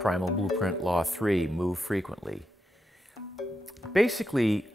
Primal Blueprint Law 3, move frequently. Basically,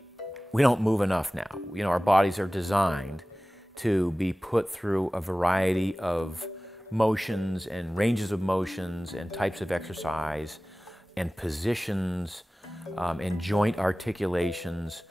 we don't move enough now. You know, our bodies are designed to be put through a variety of motions and ranges of motions and types of exercise and positions um, and joint articulations,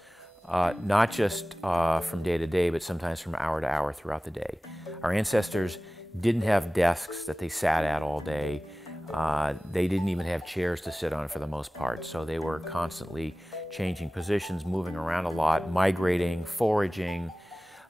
uh, not just uh, from day to day, but sometimes from hour to hour throughout the day. Our ancestors didn't have desks that they sat at all day. Uh, they didn't even have chairs to sit on for the most part, so they were constantly changing positions, moving around a lot, migrating, foraging,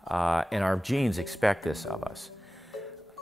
uh, and our genes expect this of us.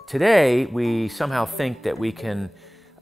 Today, we somehow think that we can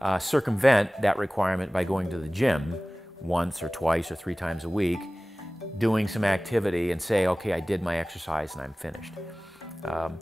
uh, circumvent that requirement by going to the gym once or twice or three times a week, doing some activity and say, okay, I did my exercise and I'm finished. Um,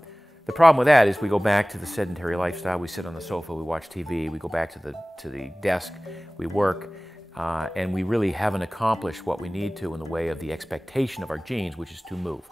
the problem with that is we go back to the sedentary lifestyle. We sit on the sofa, we watch TV, we go back to the, to the desk, we work, uh, and we really haven't accomplished what we need to in the way of the expectation of our genes, which is to move.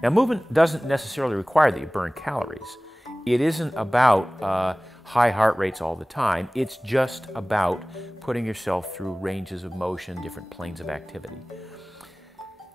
Now, movement doesn't necessarily require that you burn calories. It isn't about uh, high heart rates all the time. It's just about putting yourself through ranges of motion, different planes of activity.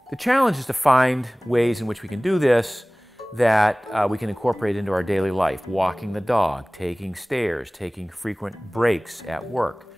The challenge is to find ways in which we can do this that uh, we can incorporate into our daily life. Walking the dog, taking stairs, taking frequent breaks at work.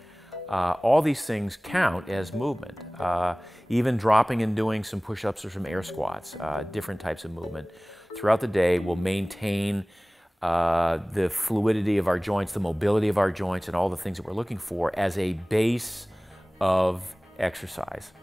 Uh, all these things count as movement. Uh, even dropping and doing some push-ups or some air squats, uh, different types of movement throughout the day will maintain uh, the fluidity of our joints, the mobility of our joints, and all the things that we're looking for as a base of exercise.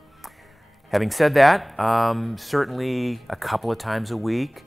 Having said that, um, certainly a couple of times a week,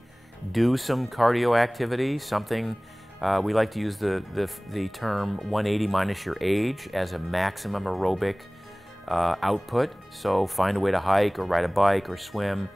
do some cardio activity, something uh, we like to use the, the, the, term 180 minus your age as a maximum aerobic uh, output. So find a way to hike or ride a bike or swim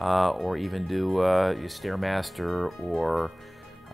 uh, or even do uh, a Stairmaster or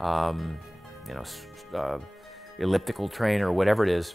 um, you know, uh, elliptical trainer or whatever it is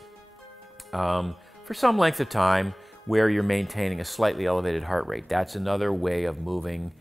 um, for some length of time where you're maintaining a slightly elevated heart rate. That's another way of moving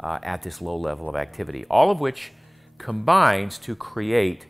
uh, at this low level of activity, all of which combines to create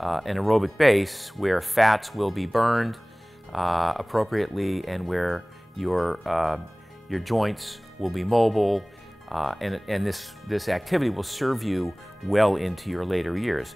uh, an aerobic base where fats will be burned uh, appropriately and where your, uh, your joints will be mobile uh, and, and this, this activity will serve you well into your later years.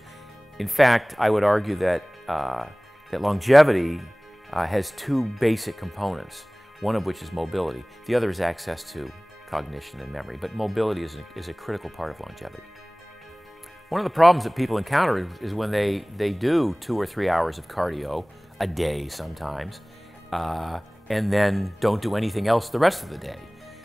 In fact, I would argue that, uh, that longevity has two basic components, one of which is mobility. The other is access to cognition and memory, but mobility is a, is a critical part of longevity. One of the problems that people encounter is, when they, they do two or three hours of cardio a day sometimes, uh, and then don't do anything else the rest of the day.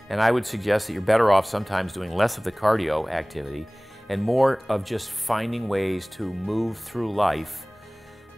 And I would suggest that you're better off sometimes doing less of the cardio activity and more of just finding ways to move through life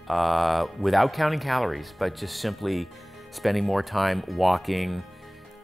uh, without counting calories, but just simply spending more time walking,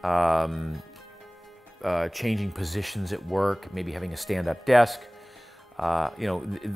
um, uh, changing positions at work, maybe having a stand-up desk. Uh, you know, the,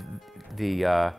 the, uh,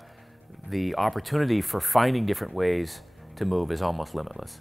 the opportunity for finding different ways to move is almost limitless.